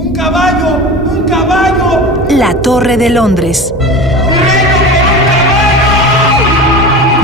¡Un caballo! ¡Un caballo! La Torre de Londres.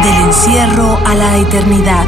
Del encierro a la eternidad.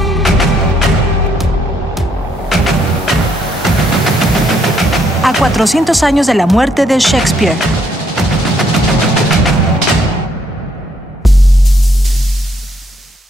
A 400 años de la muerte de Shakespeare.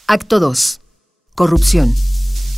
Acto 2. Corrupción.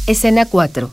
Escena 4.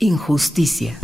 Injusticia.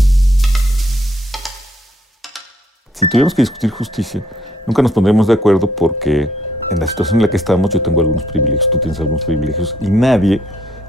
Si tuviéramos que discutir justicia, nunca nos pondremos de acuerdo porque en la situación en la que estamos yo tengo algunos privilegios, tú tienes algunos privilegios y nadie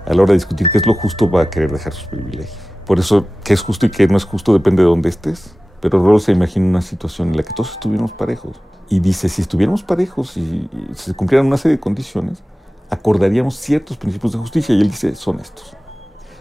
a la hora de discutir qué es lo justo va a querer dejar sus privilegios. Por eso, qué es justo y qué no es justo depende de dónde estés. Pero Rawls se imagina una situación en la que todos estuviéramos parejos. Y dice, si estuviéramos parejos y, y se cumplieran una serie de condiciones, acordaríamos ciertos principios de justicia. Y él dice, son estos.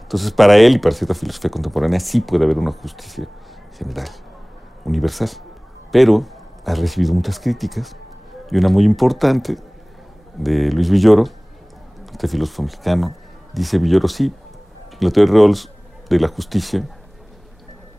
Entonces, para él y para cierta filosofía contemporánea, sí puede haber una justicia general, universal pero ha recibido muchas críticas y una muy importante de Luis Villoro, este filósofo mexicano, dice Villoro, sí, la teoría de Rawls de la justicia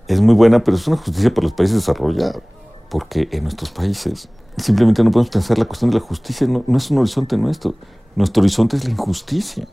es muy buena, pero es una justicia para los países desarrollados, porque en nuestros países simplemente no podemos pensar la cuestión de la justicia, no, no es un horizonte nuestro, nuestro horizonte es la injusticia.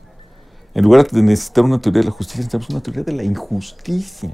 En lugar de necesitar una teoría de la justicia, necesitamos una teoría de la injusticia.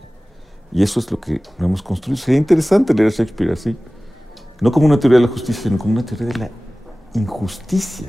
Y eso es lo que hemos construido. Sería interesante leer a Shakespeare así. No como una teoría de la justicia, sino como una teoría de la injusticia.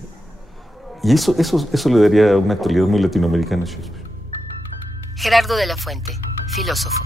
Y eso, eso, eso le daría una actualidad muy latinoamericana a Shakespeare. Gerardo de la Fuente, filósofo.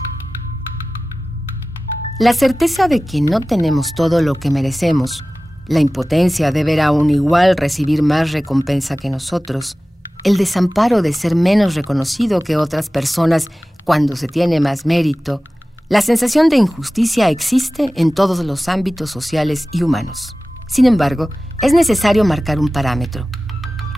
La certeza de que no tenemos todo lo que merecemos, la impotencia de ver a un igual recibir más recompensa que nosotros, el desamparo de ser menos reconocido que otras personas cuando se tiene más mérito, la sensación de injusticia existe en todos los ámbitos sociales y humanos. Sin embargo, es necesario marcar un parámetro.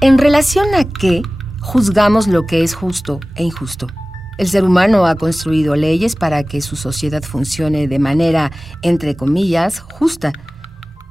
¿En relación a qué juzgamos lo que es justo e injusto? El ser humano ha construido leyes para que su sociedad funcione de manera, entre comillas, justa.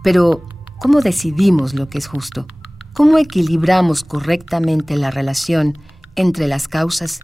Pero, ¿cómo decidimos lo que es justo? ¿Cómo equilibramos correctamente la relación entre las causas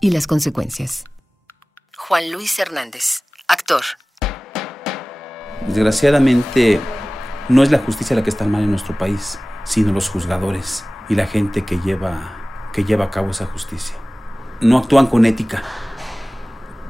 y las consecuencias? Juan Luis Hernández, actor. Desgraciadamente, no es la justicia la que está mal en nuestro país, sino los juzgadores y la gente que lleva, que lleva a cabo esa justicia. No actúan con ética,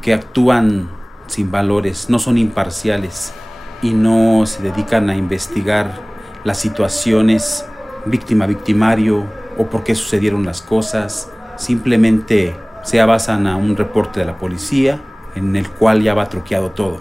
que actúan sin valores, no son imparciales y no se dedican a investigar las situaciones víctima-victimario o por qué sucedieron las cosas. Simplemente se basan a un reporte de la policía en el cual ya va troqueado todo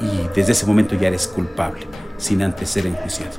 y desde ese momento ya eres culpable sin antes ser enjuiciado.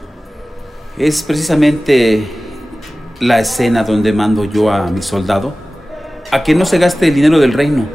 Es precisamente la escena donde mando yo a mi soldado a que no se gaste el dinero del reino,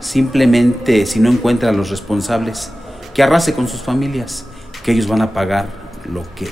simplemente si no encuentra a los responsables, que arrase con sus familias, que ellos van a pagar lo que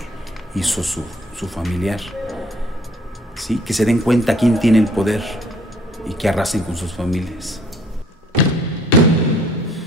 hizo su, su familiar. ¿Sí? Que se den cuenta quién tiene el poder y que arrasen con sus familias.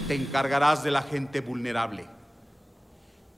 Te encargarás de la gente vulnerable.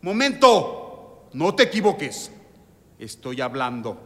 Momento, no te equivoques. Estoy hablando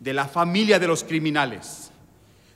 de la familia de los criminales.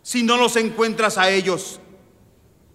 Si no los encuentras a ellos,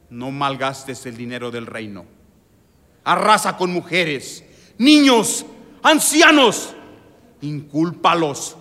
no malgastes el dinero del reino. Arrasa con mujeres, niños, ancianos. Incúlpalos.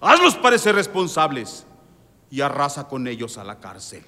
Hazlos parecer responsables y arrasa con ellos a la cárcel.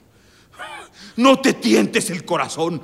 No te tientes el corazón.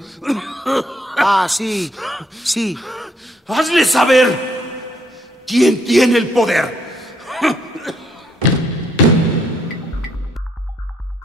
Ah, sí, sí. Hazle saber quién tiene el poder.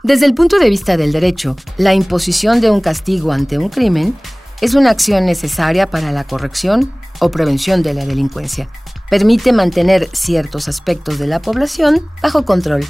Desde el punto de vista del derecho, la imposición de un castigo ante un crimen es una acción necesaria para la corrección o prevención de la delincuencia. Permite mantener ciertos aspectos de la población bajo control.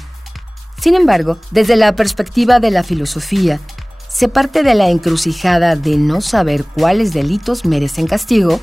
Sin embargo, desde la perspectiva de la filosofía, se parte de la encrucijada de no saber cuáles delitos merecen castigo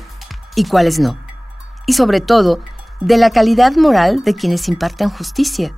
y cuáles no. Y sobre todo, de la calidad moral de quienes imparten justicia.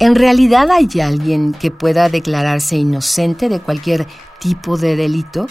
¿En realidad hay alguien que pueda declararse inocente de cualquier tipo de delito?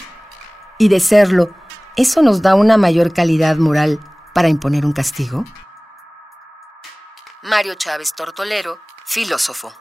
Y de serlo, ¿eso nos da una mayor calidad moral para imponer un castigo? Mario Chávez Tortolero, filósofo.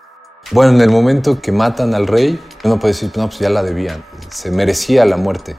Bueno, en el momento que matan al rey, uno puede decir, no, pues ya la debían, se merecía la muerte.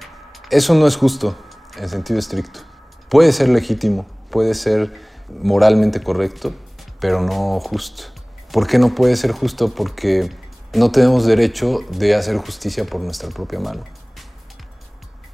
Eso no es justo. en sentido estricto. Puede ser legítimo, puede ser moralmente correcto, pero no justo. ¿Por qué no puede ser justo? Porque no tenemos derecho de hacer justicia por nuestra propia mano.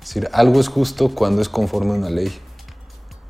Es decir, algo es justo cuando es conforme a una ley,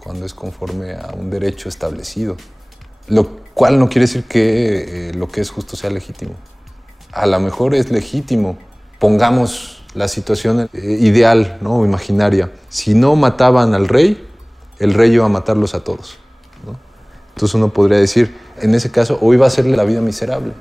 cuando es conforme a un derecho establecido, lo cual no quiere decir que eh, lo que es justo sea legítimo. A lo mejor es legítimo, pongamos la situación eh, ideal ¿no? imaginaria. Si no mataban al rey, el rey iba a matarlos a todos. ¿no? Entonces uno podría decir, en ese caso, o iba a hacerle la vida miserable.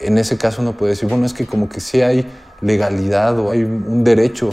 En ese caso uno puede decir, bueno, es que como que sí hay legalidad o hay un derecho,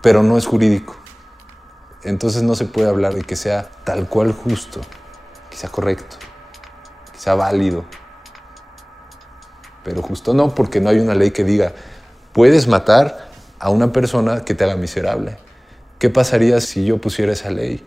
pero no es jurídico. Entonces no se puede hablar de que sea tal cual justo, sea correcto, sea válido. Pero justo no, porque no hay una ley que diga, puedes matar a una persona que te haga miserable. ¿Qué pasaría si yo pusiera esa ley?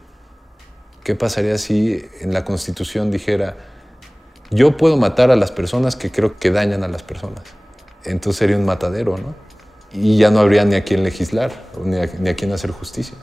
¿Qué pasaría si en la Constitución dijera, yo puedo matar a las personas que creo que dañan a las personas? Entonces sería un matadero, ¿no? Y ya no habría ni a quién legislar, ni a, ni a quién hacer justicia.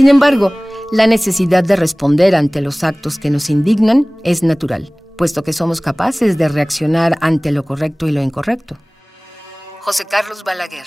Sin embargo, la necesidad de responder ante los actos que nos indignan es natural, puesto que somos capaces de reaccionar ante lo correcto y lo incorrecto. José Carlos Balaguer.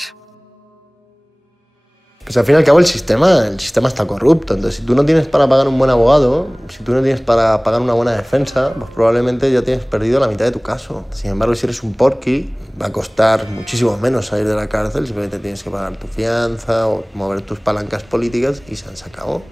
Pues al fin y al cabo el sistema, el sistema está corrupto. Entonces, si tú no tienes para pagar un buen abogado, si tú no tienes para pagar una buena defensa, pues probablemente ya tienes perdido la mitad de tu caso. Sin embargo, si eres un porky, va a costar muchísimo menos salir de la cárcel, simplemente tienes que pagar tu fianza o mover tus palancas políticas y se han sacado.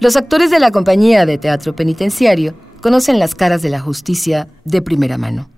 Los actores de la compañía de teatro penitenciario conocen las caras de la justicia de primera mano.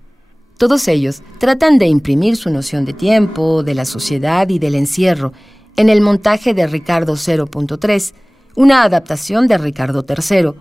Todos ellos tratan de imprimir su noción de tiempo, de la sociedad y del encierro en el montaje de Ricardo 0.3, una adaptación de Ricardo III,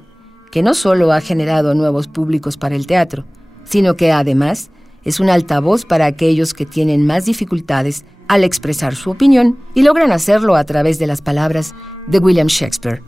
que no solo ha generado nuevos públicos para el teatro, sino que además es un altavoz para aquellos que tienen más dificultades al expresar su opinión y logran hacerlo a través de las palabras de William Shakespeare.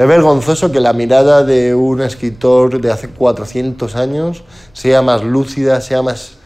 Es vergonzoso que la mirada de un escritor de hace 400 años sea más lúcida, sea más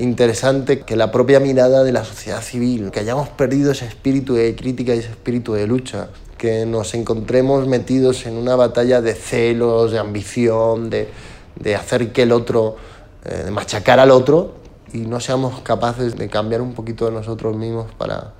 interesante que la propia mirada de la sociedad civil, que hayamos perdido ese espíritu de crítica y ese espíritu de lucha, que nos encontremos metidos en una batalla de celos, de ambición, de, de hacer que el otro, eh, de machacar al otro y no seamos capaces de cambiar un poquito de nosotros mismos para,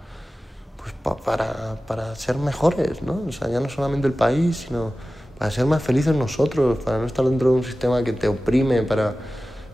pues, pa- para, para ser mejores, ¿no? O sea, ya no solamente el país, sino para ser más felices nosotros, para no estar dentro de un sistema que te oprime, para,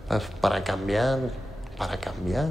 para, para cambiar, para cambiar.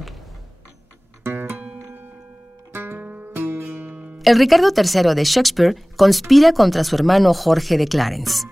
El Ricardo III de Shakespeare conspira contra su hermano Jorge de Clarence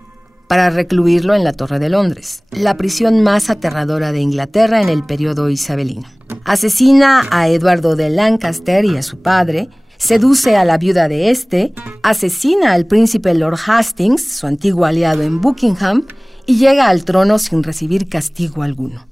para recluirlo en la Torre de Londres, la prisión más aterradora de Inglaterra en el periodo isabelino. Asesina a Eduardo de Lancaster y a su padre, seduce a la viuda de este, asesina al príncipe Lord Hastings, su antiguo aliado en Buckingham, y llega al trono sin recibir castigo alguno.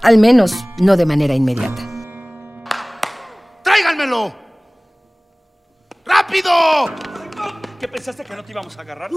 Al menos no de manera inmediata. ¡Tráiganmelo! ¡Rápido! ¿Qué pensaste que no te íbamos a agarrar?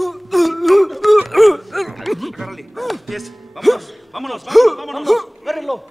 Agárrale. Pies. Vámonos, vámonos, vámonos, vámonos. Agárrenlo.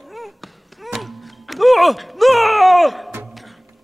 ¡No! ¡No!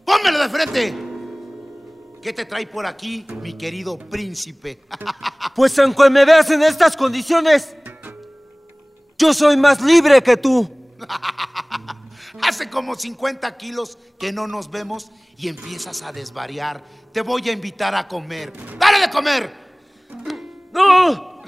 ¡Pónmelo de frente! ¿Qué te trae por aquí, mi querido príncipe? Pues aunque me veas en estas condiciones, yo soy más libre que tú. Hace como 50 kilos que no nos vemos y empiezas a desvariar. Te voy a invitar a comer. ¡Dale de comer! ¡No!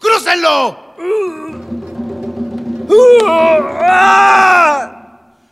¡Crúcenlo!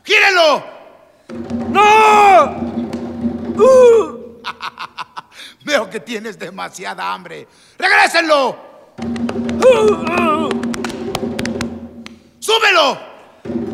¡Gírenlo! ¡No! Veo que tienes demasiada hambre. ¡Regrésenlo! ¡Súbelo!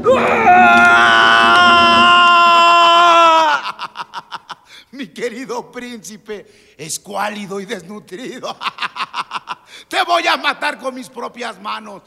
Mi querido príncipe, escuálido y desnutrido. Te voy a matar con mis propias manos.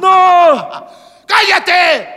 ¡No! ¡Cállate!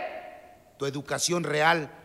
Tu educación real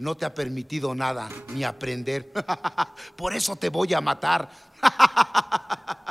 no te ha permitido nada, ni aprender. Por eso te voy a matar.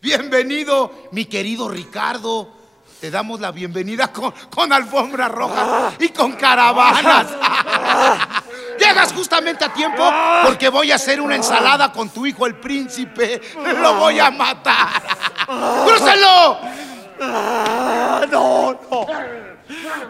Bienvenido, mi querido Ricardo. te damos la bienvenida con, con alfombra roja y con caravanas. Llegas justamente a tiempo porque voy a hacer una ensalada con tu hijo el príncipe. Lo voy a matar. ¡Crúcelo! No, no.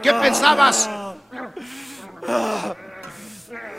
¿Qué pensabas?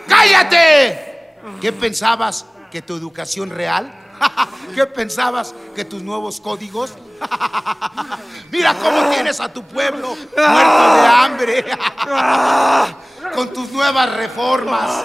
¡Cállate! ¿Qué pensabas? ¿Que tu educación real? ¿Qué pensabas? ¿Que tus nuevos códigos? Mira cómo tienes a tu pueblo muerto de hambre con tus nuevas reformas.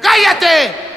¡Cállate!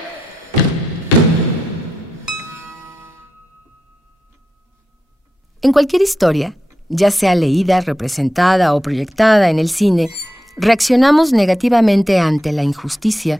En cualquier historia, ya sea leída, representada o proyectada en el cine, reaccionamos negativamente ante la injusticia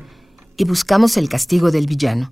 y buscamos el castigo del villano.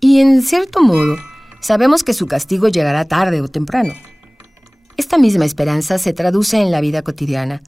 Y en cierto modo, sabemos que su castigo llegará tarde o temprano. Esta misma esperanza se traduce en la vida cotidiana,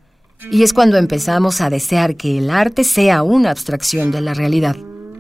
y es cuando empezamos a desear que el arte sea una abstracción de la realidad.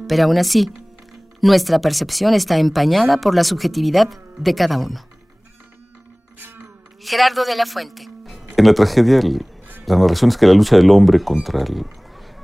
Pero aún así, nuestra percepción está empañada por la subjetividad de cada uno. Gerardo de la Fuente. En la tragedia, el- la narración es que la lucha del hombre contra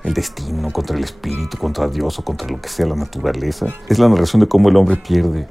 el, destino, contra el espíritu, contra Dios o contra lo que sea la naturaleza, es la narración de cómo el hombre pierde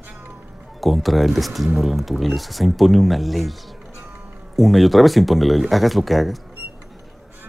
contra el destino, la naturaleza. Se impone una ley. Una y otra vez se impone la ley. Hagas lo que hagas,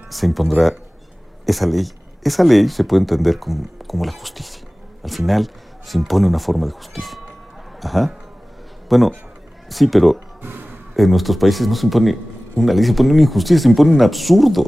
se impondrá esa ley. Esa ley se puede entender como, como la justicia. Al final se impone una forma de justicia. Ajá. Bueno, sí, pero en nuestros países no se impone una ley, se impone una injusticia, se impone un absurdo.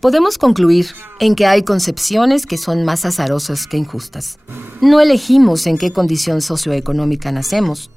Podemos concluir en que hay concepciones que son más azarosas que injustas. No elegimos en qué condición socioeconómica nacemos.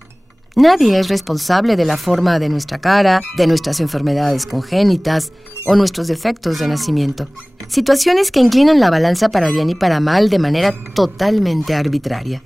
Nadie es responsable de la forma de nuestra cara, de nuestras enfermedades congénitas o nuestros defectos de nacimiento. Situaciones que inclinan la balanza para bien y para mal de manera totalmente arbitraria.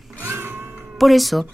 Por eso,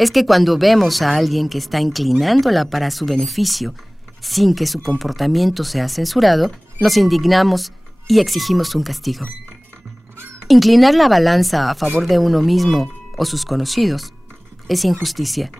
es que cuando vemos a alguien que está inclinándola para su beneficio, sin que su comportamiento sea censurado, nos indignamos y exigimos un castigo. Inclinar la balanza a favor de uno mismo o sus conocidos es injusticia,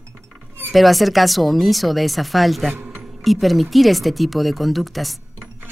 pero hacer caso omiso de esa falta y permitir este tipo de conductas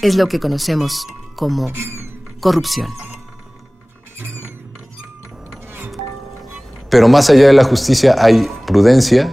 es lo que conocemos como corrupción. Pero más allá de la justicia hay prudencia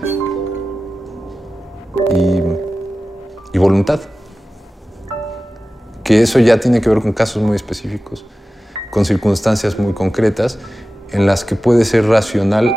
y, voluntad. Que eso ya tiene que ver con casos muy específicos, con circunstancias muy concretas en las que puede ser racional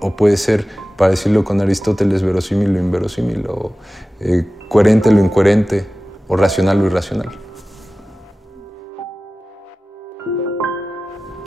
o puede ser, para decirlo con Aristóteles, verosímil lo inverosímil, o eh, coherente lo incoherente, o racional lo irracional.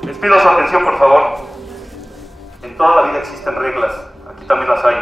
Les pido su atención, por favor. En toda la vida existen reglas, aquí también las hay.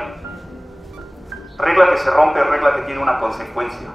Regla que se rompe, regla que tiene una consecuencia.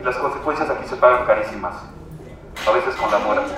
Y las consecuencias aquí se pagan carísimas, a veces con la muerte.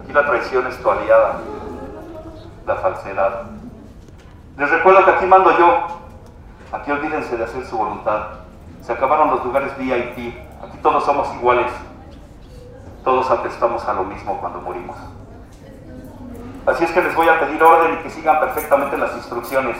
Aquí la traición es tu aliada, la falsedad. Les recuerdo que aquí mando yo. Aquí olvídense de hacer su voluntad. Se acabaron los lugares VIP. Aquí todos somos iguales. Todos atestamos a lo mismo cuando morimos. Así es que les voy a pedir orden y que sigan perfectamente las instrucciones.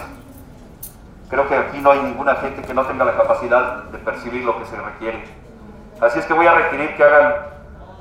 Creo que aquí no hay ninguna gente que no tenga la capacidad de percibir lo que se requiere. Así es que voy a requerir que hagan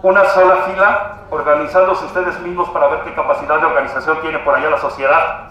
una sola fila, organizándose ustedes mismos para ver qué capacidad de organización tiene por allá la sociedad.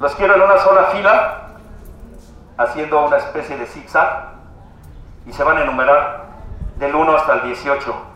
Los quiero en una sola fila, haciendo una especie de zigzag, y se van a enumerar del 1 hasta el 18.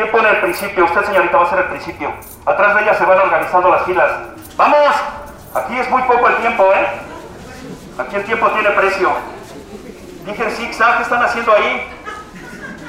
¿Quién pone el principio? Usted, señorita, va a ser el principio. Atrás de ella se van organizando las filas. ¡Vamos! Aquí es muy poco el tiempo, ¿eh? Aquí el tiempo tiene precio. Dije en zigzag, ¿qué están haciendo ahí?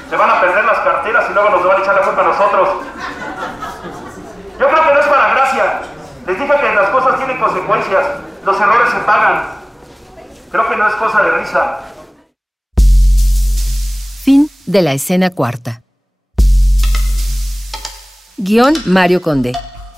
Se van a perder las carteras y luego nos van a echar la culpa a nosotros. Yo creo que no es para gracia. Les dije que las cosas tienen consecuencias. Los errores se pagan. Creo que no es cosa de risa. Fin de la escena cuarta. Guión Mario Conde.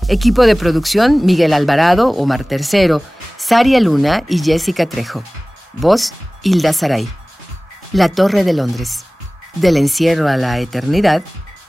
Equipo de producción Miguel Alvarado, Omar Tercero, Saria Luna y Jessica Trejo. Voz Hilda Saray. La Torre de Londres. Del encierro a la eternidad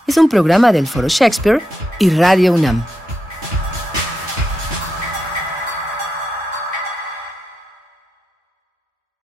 es un programa del Foro Shakespeare y Radio UNAM.